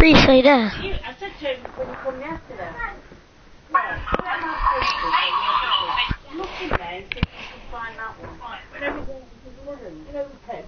Reese, are there? You, I said to him when you come yesterday. Look in there and see if you that one. But everything is wooden. You know, Tim.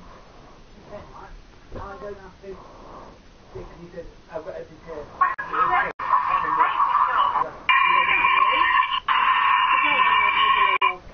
I don't have to. He said, I've got everything here.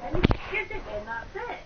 And he gives it in, that's it.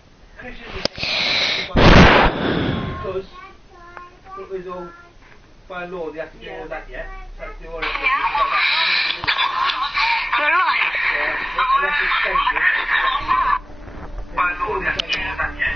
Because it was all by law, they have to do all that, yeah? So they do all of it. Unless it's changing. By law, they have to do all that, yeah?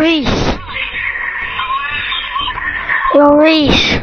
Reese. Yo, Reese.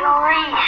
Yo, Reese.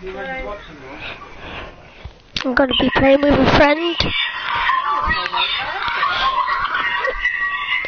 You went watching them. I'm gonna be playing with a friend.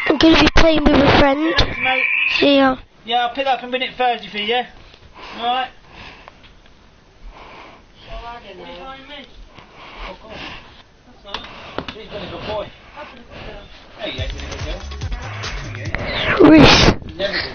I'm gonna be playing with a friend. Mate, See ya. yeah, I'll pick up a minute Thursday for you? Alright? Oh, God. That's all right. She's been a good boy. Hey, you ain't been a good girl. You ain't. Reese. You never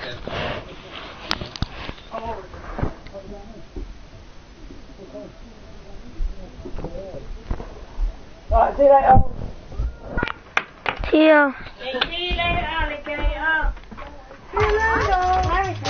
did that. Alright, see you later. See ya. See you later, alligator. Okay. We're doing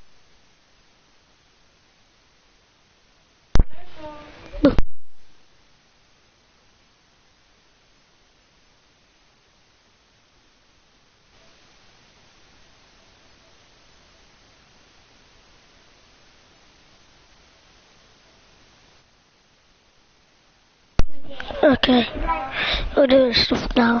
stuff now.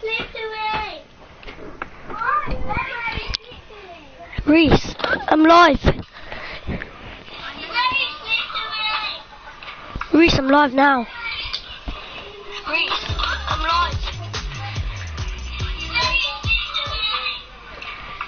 Slippery. Oh, it's very, very. Reese, I'm live. Reese, I'm live now. Reese, I'm live.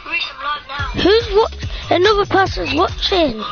Reese, I'm live now. Who's what? Another person's watching.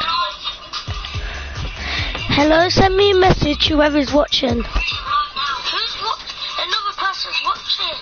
Hello, send me a message, whoever's watching. Who's what? Another person's watching.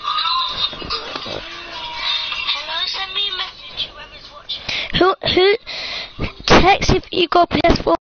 Hello, send me a message, whoever's watching. Who, who, text if you got PS4.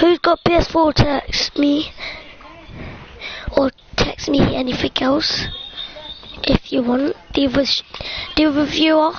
Who's got PS4 text me or text me anything else if you want other, the other viewer.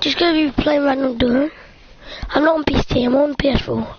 Just gonna be playing random duo. I'm not on PC, I'm on PS4.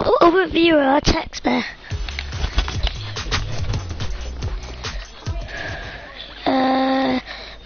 O- Other viewer, text me.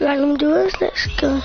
Random duos, let's go.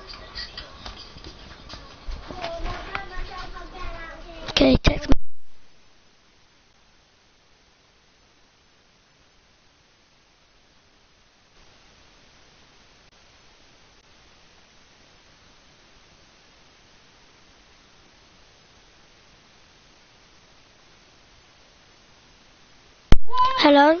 Hello?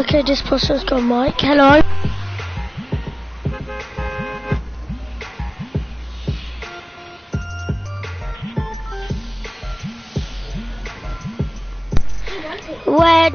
Okay, this person's got mic. Hello?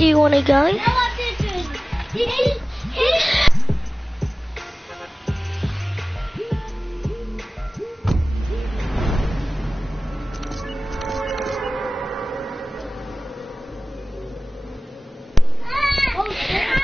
Do you want to go?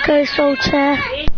go,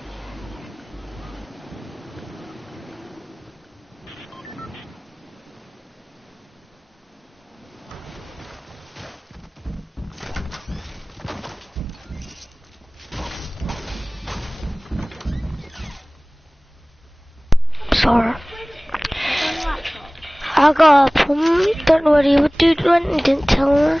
I got a problem. Don't know what do when he didn't tell me.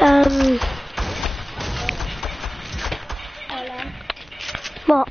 Um, what?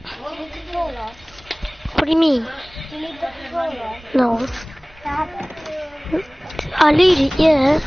What do you mean? No. I need it, yeah.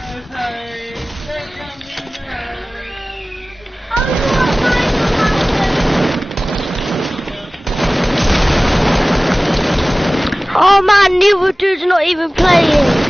Oh man, New Dude's not even playing.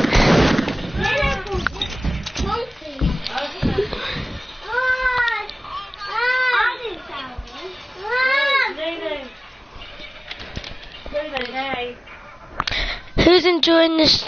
Who's enjoying this?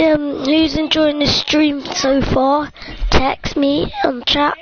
Um, who's enjoying the stream so far? Text me on chat.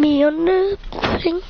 Me on the thing.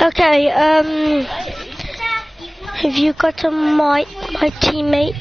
Okay, um, have you got a my my teammate?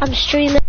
I'm streaming.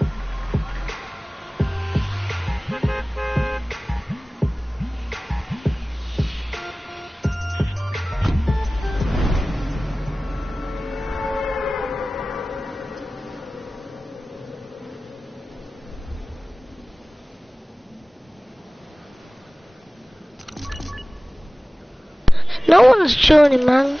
One's joining, man.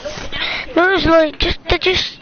No one's like just they're just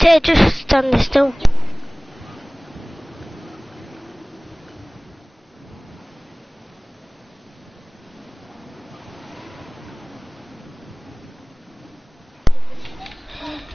they're just standing still.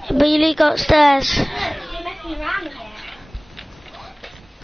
But you need to go upstairs.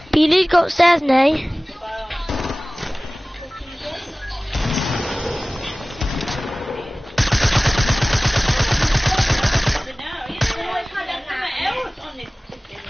But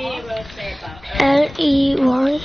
need to go upstairs now. H L L E Y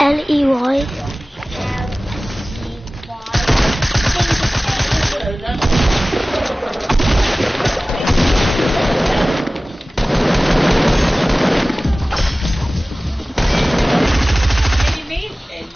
L E Y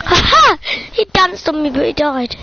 Aha! He danced on me but he died.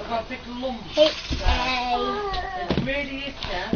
I've got a big lump. It really is there.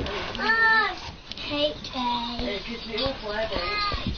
It gives me awful headache.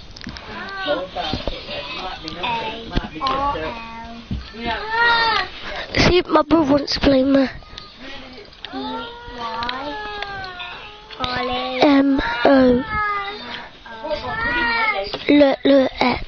All about it. It might be nothing. It might be just a... Yeah. See, my brother wants to play me. M O L L at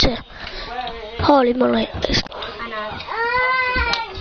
T. Holy moly! It's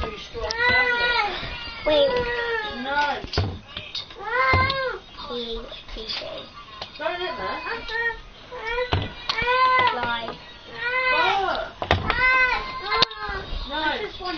Two strong No. Throw it in there. Oh. No. Just one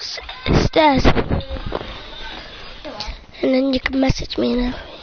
Stairs, and then you can message me and everything.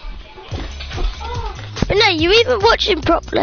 But no, you even watching properly.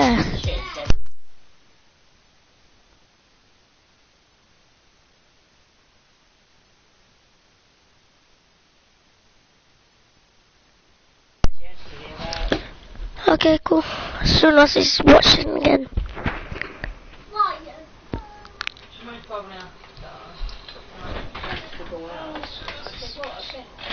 Okay, cool. Soon as he's watching again.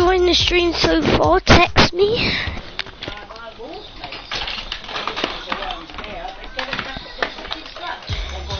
Enjoying the stream so far? Text me.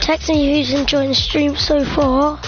Text me who's enjoying the stream so far.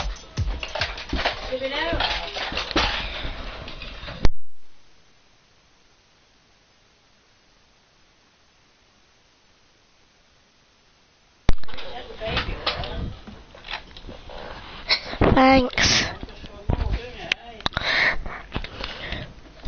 Thanks.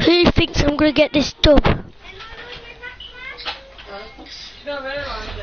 Who thinks I'm gonna get this dub?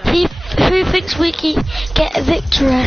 Who, who thinks we can get a victory?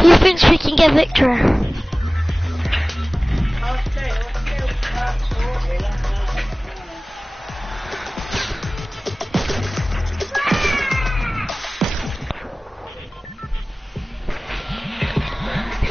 Who thinks we can get victory?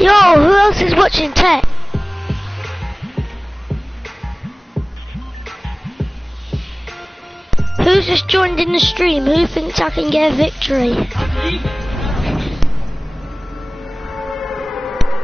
Yo, who else is watching tech? Just joined in the stream? Who thinks I can get a victory?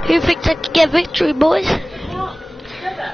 Who thinks I can get a victory, boys?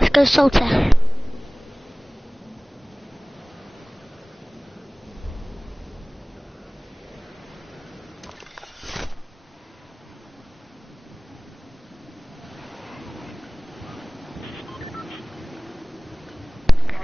Let's go Salter.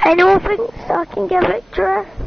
Anyone thinks I can get a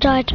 died.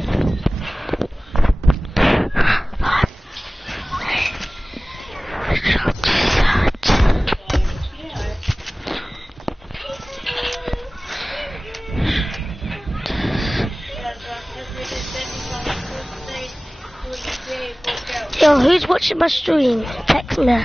Yo, who's watching my stream? Text me.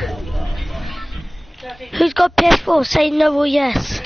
Who's got PS4? Say no or yes.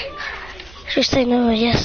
Just say no or yes.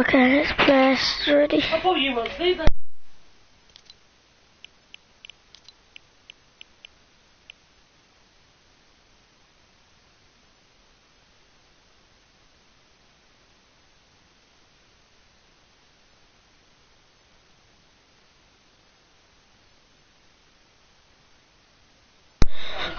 Okay, let's play. Ready. I thought you were asleep.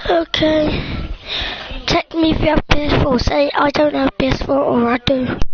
Okay. Check me if you have PS4. Say I don't have PS4 or I do.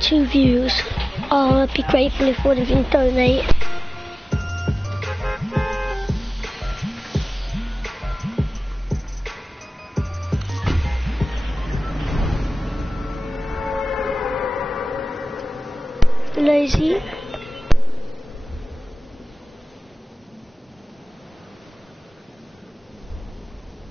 Two views. Oh, I'll be grateful if one of you donate.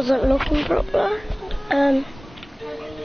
Wasn't looking proper. Um,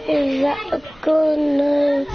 is that a gun? No.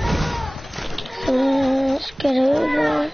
So let's get over.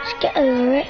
Let's get over it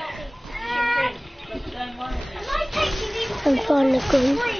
and find the gun.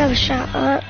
A shout out.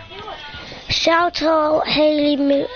Shout out Haley, Mil-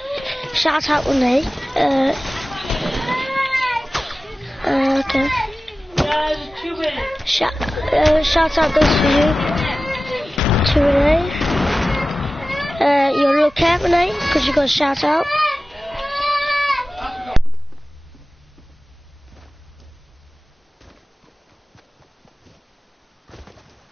shout out Renee. Uh, uh, okay. Shout, uh, shout out goes for you to Renee. Uh, your little cat because you got a shout out.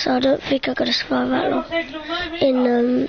This, I don't think I'm gonna survive that long. In, um,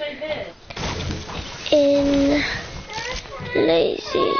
in lazy.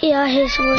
Yeah, I hear someone.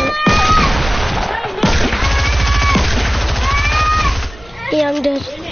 Yeah, I'm dead.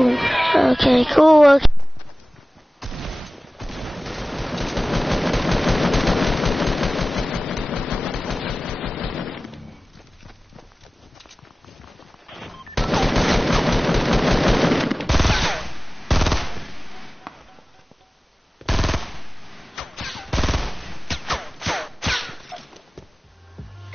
Cool. Okay, cool. Okay.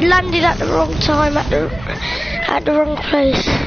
Landed at the wrong time at the at the wrong place.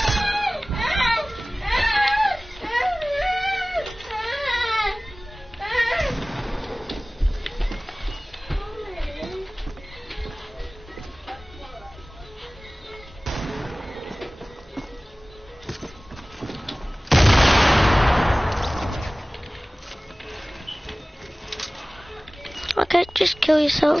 Okay, just kill yourself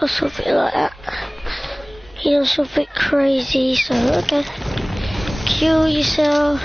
or something like that. You know something crazy, so okay. Kill yourself.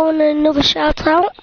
Want another shout out?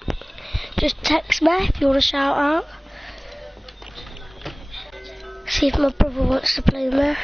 Just text me if you want to shout out. See if my brother wants to play me.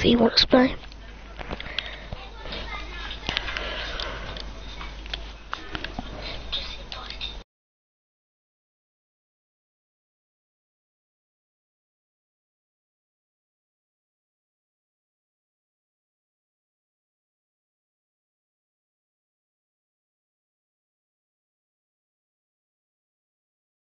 If he wants to play.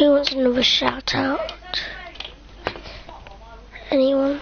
Who wants another shout out? Anyone?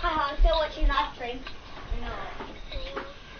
Haha, I'm still watching live stream. No.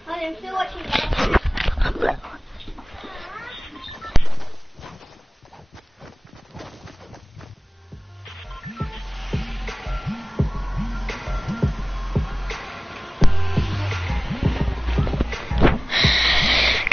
I'm still watching live stream.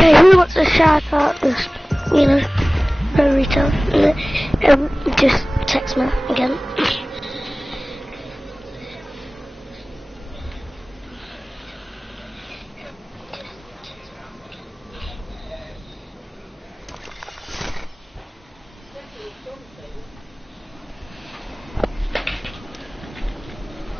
Okay, who wants to shout out this, you know, very tough, um, just text me again.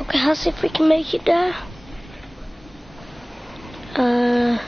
Okay, let's see if we can make it there. Uh,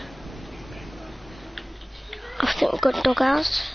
I think we've got doghouse.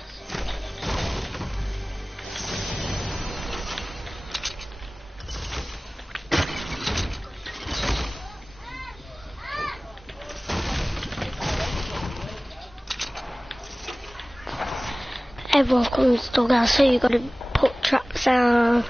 Everyone comes to doghouse, so you've got to put traps down.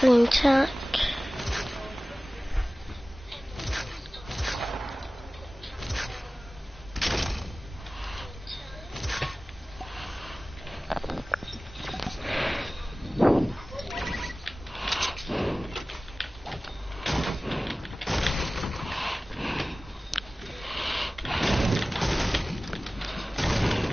Green tack.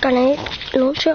Grenade launcher.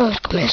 Someone's coming,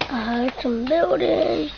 I heard some building.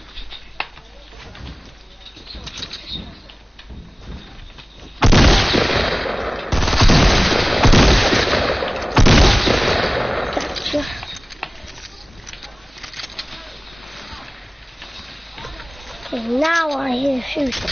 Now I hear shooting.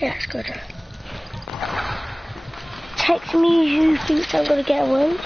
That's good. Text me who thinks I'm gonna get a win.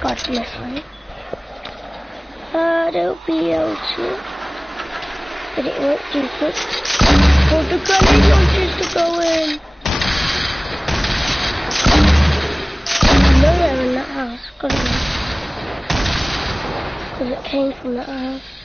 got this one. Uh, don't be able to. But it won't do it. For the grenade launchers to go in. No, they're in that house. Because it came from that house.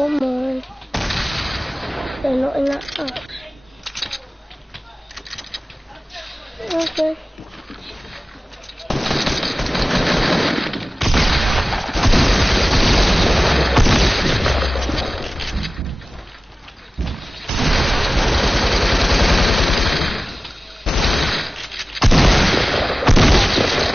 One more. They're not in that house. Okay.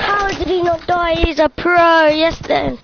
How did he not die? He's a pro. Yes, then.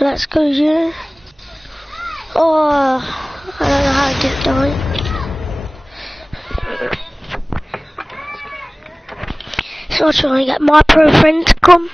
Let's go, yeah. Oh, I don't know how I get die. So I'm trying to get my pro friend to come.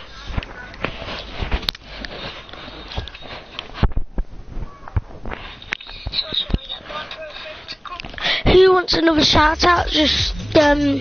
Who wants another shout out? Just um,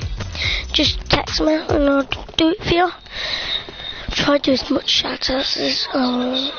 just text me and I'll do it for you. Try to do as much shout outs as um,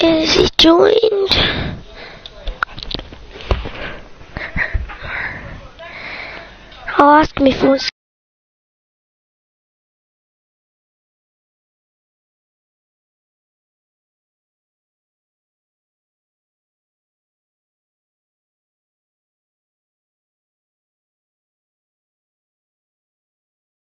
Is he joined? I'll ask me if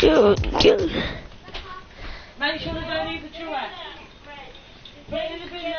Do, do. Make sure they don't eat the giraffe. Put it in the bin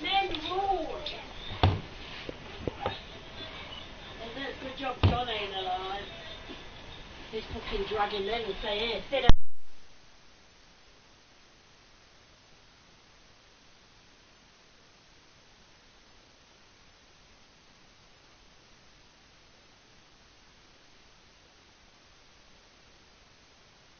then. Rule. Good job John ain't alive. He's fucking dragging them and say, here, sit down.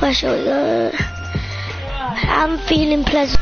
Where shall we go? I'm feeling pleasant.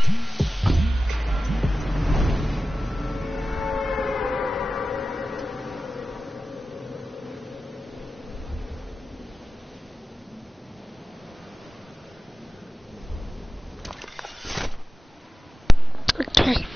Okay.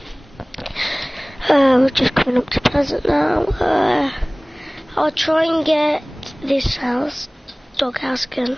Uh, we're just coming up to Pleasant now. Uh, I'll try and get this house, dog house again.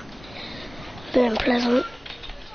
Very pleasant.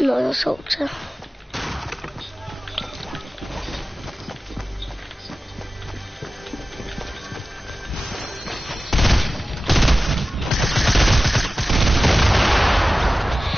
Not your salter.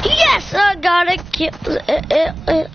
Yes, I got a eh, eh, eh.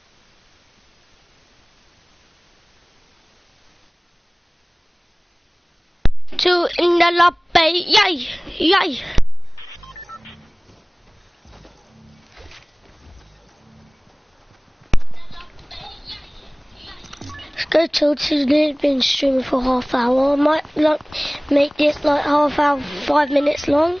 Go till today been streaming for half hour. I might like make this like half hour, five minutes long.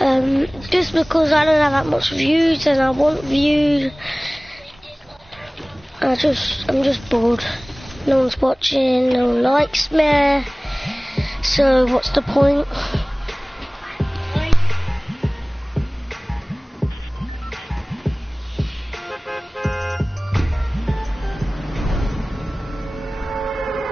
Um, just because I don't have that much views and I want views. I just, I'm just bored. No one's watching, no one likes me. So what's the point?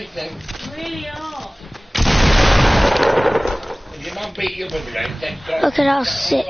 You think? You really are. If your mum beat you up every day, then go. Look at how sick.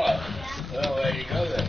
Well, there you go then.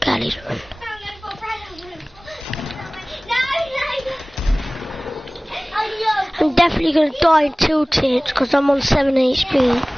Galley's I'm definitely gonna die in two tilted because I'm on 7 HP.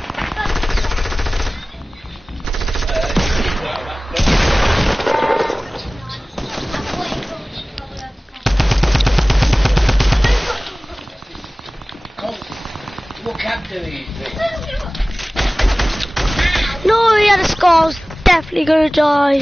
Gonna die.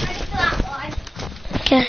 Okay.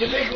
The big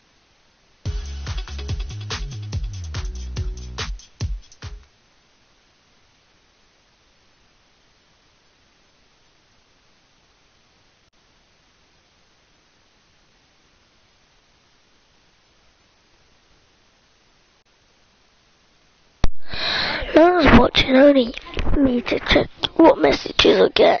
No one's watching, only me to check what messages I get.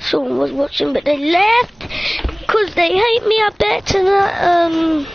Someone was watching, but they left because they hate me. I bet tonight. Um.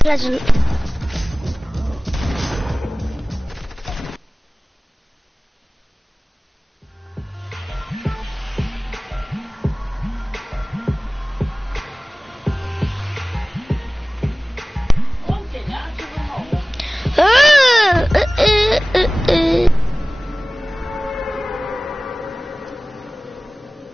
Pleasant.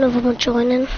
None of them are joining.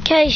Okay,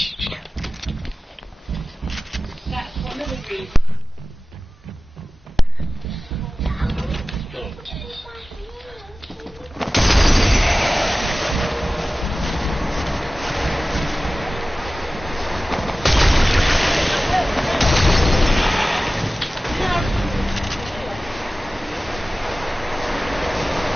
one of the reasons.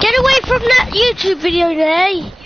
Get away from that YouTube video there.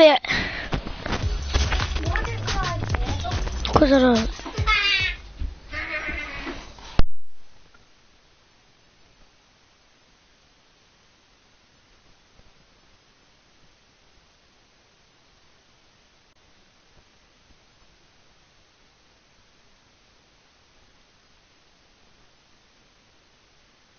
It!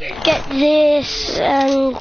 Get this and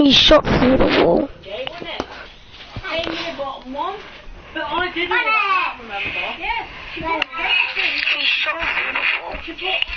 he shot through the wall. Jay, wasn't it? Came in the bottom one, but I didn't. I can't remember. Yes. He shot through the wall.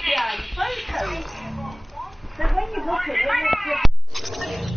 Yeah. So when you look at it,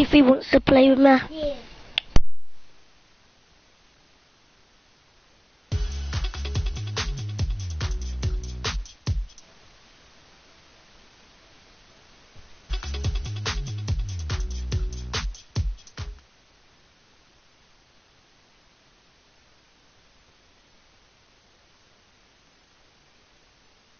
it's just Fifi wants to play with me. Yeah.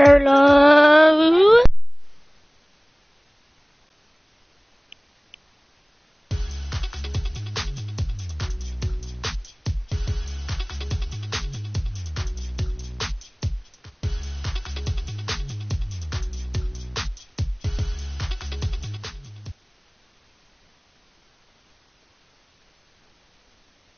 Okay,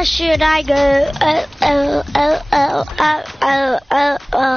where should I go? Oh, oh, oh, oh, oh, oh, oh, oh.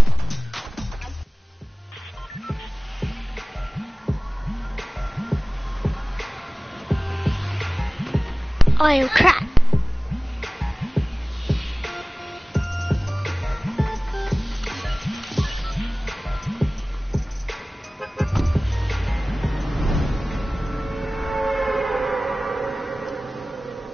Oh crap.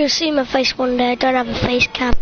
You'll see my face one day. I don't have a face cam.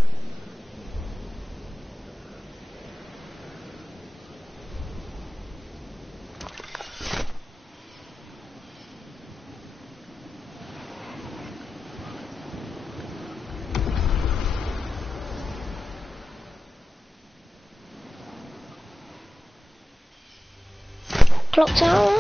Clock tower.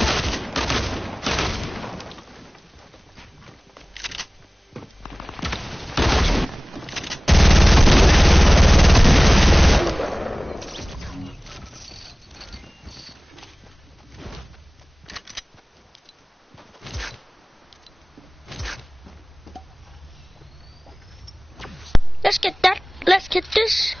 Let's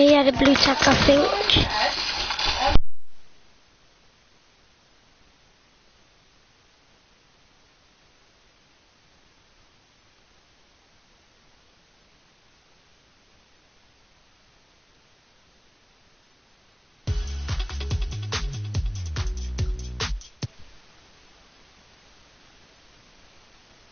Yeah, the blue tack, I think.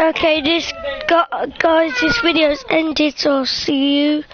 Okay, this gu- guys, this video is ended. So I'll see you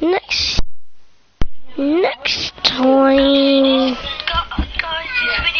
next next time.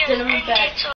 Cinnamon bed.